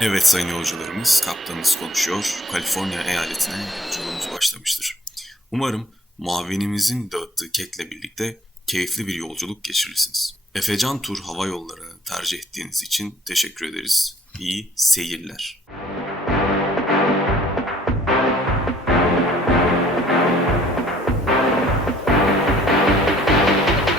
Evet sayın yolcularımız, kaptanımız konuşuyor. Kaliforniya eyaletine yolculuğumuz başlamıştır. Umarım muavinimizin dağıttığı kekle birlikte keyifli bir yolculuk geçirirsiniz. Efecan Tur Hava Yolları'nı tercih ettiğiniz için teşekkür ederiz. İyi seyirler.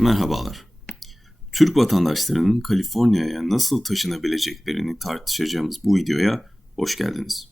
Merhabalar. Türk vatandaşlarının Kaliforniya'ya nasıl taşınabileceklerini tartışacağımız bu videoya hoş geldiniz.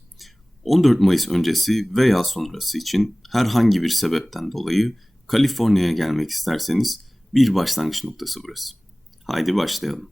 14 Mayıs öncesi veya sonrası için herhangi bir sebepten dolayı Kaliforniya'ya gelmek isterseniz bir başlangıç noktası burası. Haydi başlayalım.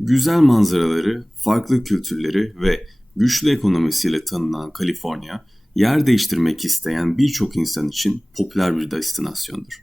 Güzel manzaraları, farklı kültürleri ve güçlü ekonomisiyle tanınan Kaliforniya, yer değiştirmek isteyen birçok insan için popüler bir destinasyondur.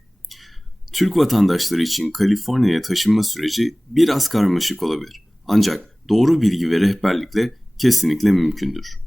Türk vatandaşları için Kaliforniya'ya taşınma süreci biraz karmaşık olabilir. Ancak doğru bilgi ve rehberlikle kesinlikle mümkündür.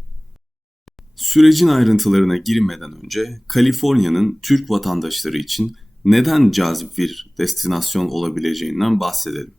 Sürecin ayrıntılarına girmeden önce Kaliforniya'nın Türk vatandaşları için neden cazip bir destinasyon olabileceğinden bahsedelim.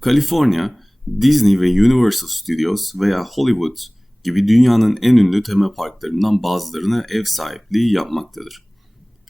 Kaliforniya, Disney ve Universal Studios veya Hollywood gibi dünyanın en ünlü tema parklarından bazılarına ev sahipliği yapmaktadır.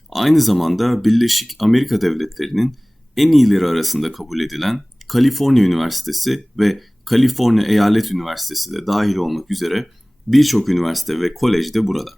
Aynı zamanda Birleşik Amerika Devletleri'nin en iyileri arasında kabul edilen Kaliforniya Üniversitesi ve Kaliforniya Eyalet Üniversitesi de dahil olmak üzere birçok üniversite ve kolej de burada.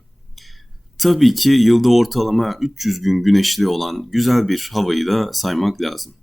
Tabii ki yılda ortalama 300 gün güneşli olan güzel bir havayı da saymak lazım.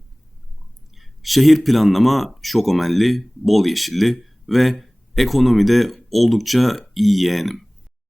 Şehir planlama şokomelli, bol yeşilli ve ekonomide oldukça iyi yeğenim.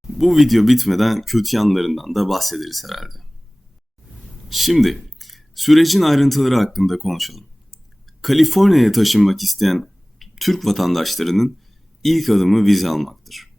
Bu video bitmeden kötü yanlarından da bahsederiz herhalde. Şimdi sürecin ayrıntıları hakkında konuşalım. Kaliforniya'ya taşınmak isteyen Türk vatandaşlarının ilk adımı vize almaktır.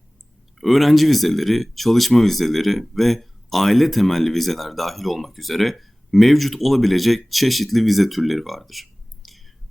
Öğrenci vizeleri, çalışma vizeleri ve aile temelli vizeler dahil olmak üzere mevcut olabilecek çeşitli vize türleri vardır.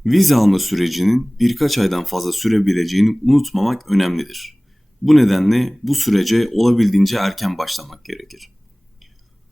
Vize alma sürecinin birkaç aydan fazla sürebileceğini unutmamak önemlidir. Bu nedenle bu sürece olabildiğince erken başlamak gerekir.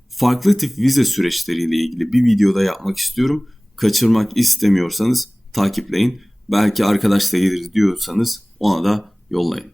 Farklı tip vize süreçleriyle ilgili bir videoda yapmak istiyorum. Kaçırmak istemiyorsanız takipleyin. Belki arkadaşla geliriz diyorsanız ona da yollayın.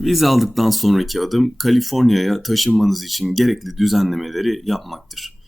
Vize aldıktan sonraki adım Kaliforniya'ya taşınmanız için gerekli düzenlemeleri yapmaktır.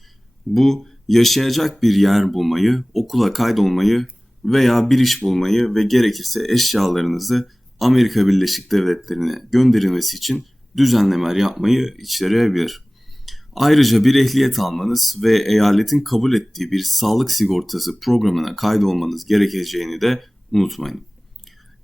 Bu yaşayacak bir yer bulmayı, okula kaydolmayı veya bir iş bulmayı ve gerekirse eşyalarınızı Amerika Birleşik Devletleri'ne gönderilmesi için düzenlemeler yapmayı içerebilir. Ayrıca bir ehliyet almanız ve eyaletin kabul ettiği bir sağlık sigortası programına kaydolmanız gerekeceğini de unutmayın.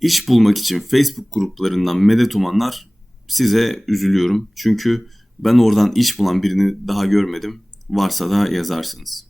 İş bulmak için Facebook gruplarından medet umanlar size üzülüyorum. Çünkü ben oradan iş bulan birini daha görmedim. Varsa da yazarsınız.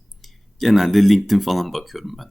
Genelde LinkedIn falan bakıyorum ben.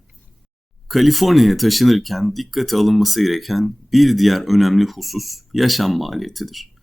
Kaliforniya'ya taşınırken dikkate alınması gereken bir diğer önemli husus yaşam maliyetidir.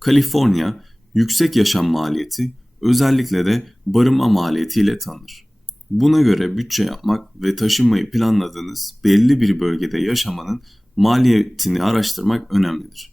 Kaliforniya yüksek yaşam maliyeti özellikle de barınma maliyetiyle tanınır. Buna göre bütçe yapmak ve taşınmayı planladığınız belli bir bölgede yaşamanın maliyetini araştırmak önemlidir.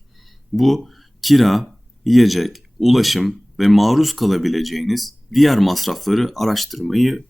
Bu kira, yiyecek, ulaşım ve maruz kalabileceğiniz diğer masrafları araştırmayı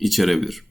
içerebilir.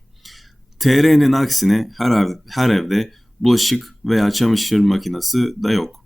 TR'nin aksine her, ev, her evde bulaşık veya çamaşır makinesi de yok.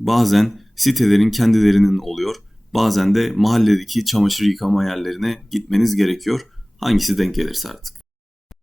Bazen sitelerin kendilerinin oluyor, bazen de mahalledeki çamaşır yıkama yerlerine gitmeniz gerekiyor. Hangisi denk gelirse artık.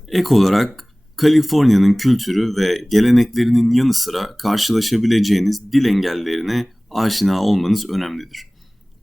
Ek olarak Kaliforniya'nın kültürü ve geleneklerinin yanı sıra karşılaşabileceğiniz dil engellerine aşina olmanız önemlidir.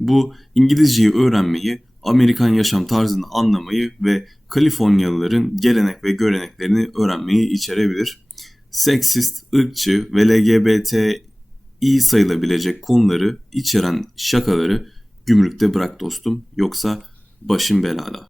Bu İngilizceyi öğrenmeyi, Amerikan yaşam tarzını anlamayı ve Kaliforniyalıların gelenek ve göreneklerini öğrenmeyi içerebilir. Seksist, ırkçı ve LGBTİ sayılabilecek konuları içeren şakaları gümrükte bırak dostum yoksa başın belada.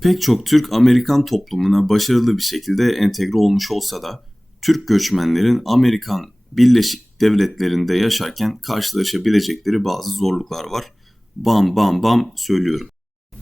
Pek çok Türk Amerikan toplumuna başarılı bir şekilde entegre olmuş olsa da Türk göçmenlerin Amerikan Birleşik Devletleri'nde yaşarken karşılaşabilecekleri bazı zorluklar var. Bam bam bam söylüyorum.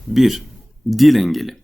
1. Dil engeli.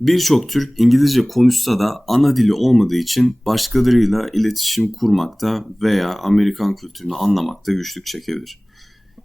Birçok Türk İngilizce konuşsa da ana dili olmadığı için başkalarıyla iletişim kurmakta veya Amerikan kültürünü anlamakta güçlük çekebilir.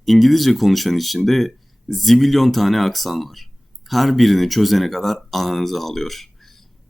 İngilizce konuşan için de zibilyon tane aksan var. Her birini çözene kadar ananızı alıyor.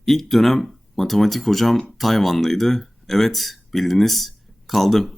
İlk dönem matematik hocam Tayvanlıydı. Evet bildiniz kaldım.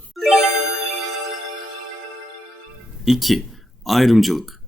2. Ayrımcılık.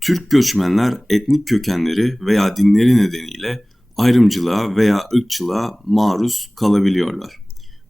Türk göçmenler etnik kökenleri veya dinleri nedeniyle ayrımcılığa veya ırkçılığa maruz kalabiliyorlar.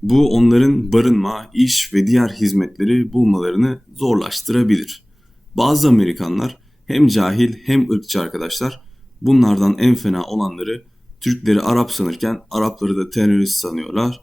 Bu onların barınma, iş ve diğer hizmetleri bulmalarını zorlaştırabilir. Bazı Amerikanlar hem cahil hem ırkçı arkadaşlar. Bunlardan en fena olanları Türkleri Arap sanırken Arapları da terörist sanıyorlar.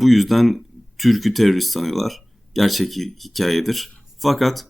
Bu yüzden Türk'ü terörist sanıyorlar. Gerçek hi- hikayedir. Fakat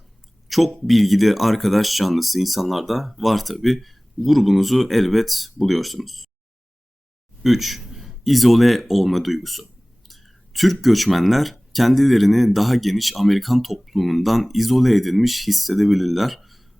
çok bilgili arkadaş canlısı insanlar da var tabi. Grubunuzu elbet buluyorsunuz. 3. İzole olma duygusu. Türk göçmenler kendilerini daha geniş Amerikan toplumundan izole edilmiş hissedebilirler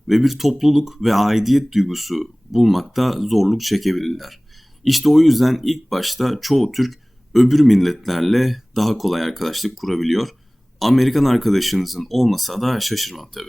ve bir topluluk ve aidiyet duygusu bulmakta zorluk çekebilirler. İşte o yüzden ilk başta çoğu Türk öbür milletlerle daha kolay arkadaşlık kurabiliyor. Amerikan arkadaşınızın olmasa da şaşırmam tabi.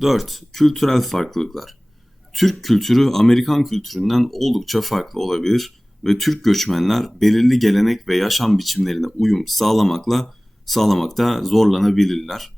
4. Kültürel farklılıklar. Türk kültürü Amerikan kültüründen oldukça farklı olabilir ve Türk göçmenler belirli gelenek ve yaşam biçimlerine uyum sağlamakla sağlamakta zorlanabilirler.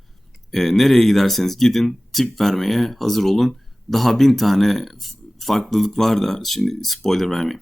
E, nereye giderseniz gidin tip vermeye hazır olun. Daha bin tane farklılık var da şimdi spoiler vermeyeyim.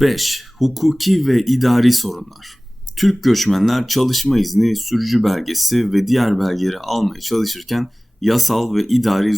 5. Hukuki ve idari sorunlar. Türk göçmenler çalışma izni, sürücü belgesi ve diğer belgeleri almaya çalışırken yasal ve idari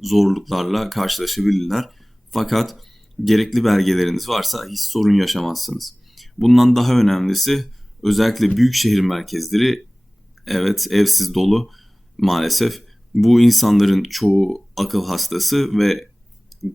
zorluklarla karşılaşabilirler. Fakat gerekli belgeleriniz varsa hiç sorun yaşamazsınız. Bundan daha önemlisi özellikle büyük şehir merkezleri evet evsiz dolu maalesef. Bu insanların çoğu akıl hastası ve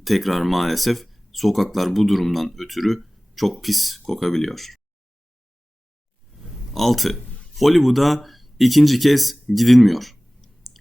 tekrar maalesef sokaklar bu durumdan ötürü çok pis kokabiliyor. 6. Hollywood'a ikinci kez gidilmiyor.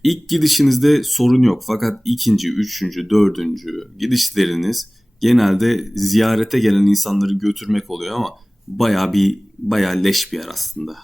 İlk gidişinizde sorun yok fakat ikinci, üçüncü, dördüncü gidişleriniz genelde ziyarete gelen insanları götürmek oluyor ama baya bir baya leş bir yer aslında.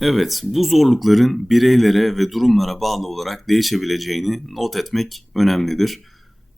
Evet, bu zorlukların bireylere ve durumlara bağlı olarak değişebileceğini not etmek önemlidir.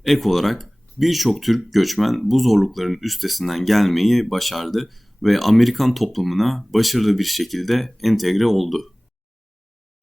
Ek olarak birçok Türk göçmen bu zorlukların üstesinden gelmeyi başardı ve Amerikan toplumuna başarılı bir şekilde entegre oldu.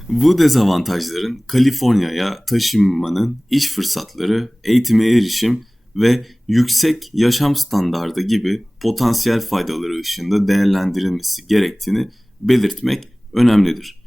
Bu dezavantajların Kaliforniya'ya taşınmanın iş fırsatları, eğitime erişim ve yüksek yaşam standardı gibi potansiyel faydaları ışığında değerlendirilmesi gerektiğini belirtmek önemlidir.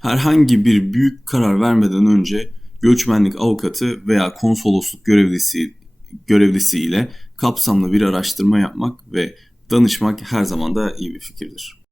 Herhangi bir büyük karar vermeden önce göçmenlik avukatı veya konsolosluk görevlisi görevlisi ile kapsamlı bir araştırma yapmak ve danışmak her zaman da iyi bir fikirdir.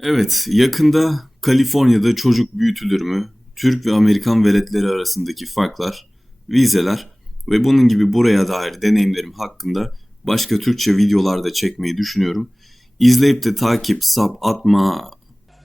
Evet, yakında Kaliforniya'da çocuk büyütülür mü? Türk ve Amerikan veletleri arasındaki farklar, vizeler ve bunun gibi buraya dair deneyimlerim hakkında başka Türkçe videolarda çekmeyi düşünüyorum. İzleyip de takip, sap atma,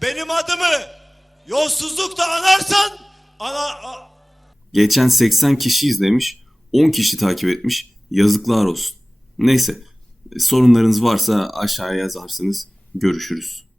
Benim adımı yolsuzlukla anarsan ana Geçen 80 kişi izlemiş, 10 kişi takip etmiş. Yazıklar olsun. Neyse, sorunlarınız varsa aşağıya yazarsınız. Görüşürüz.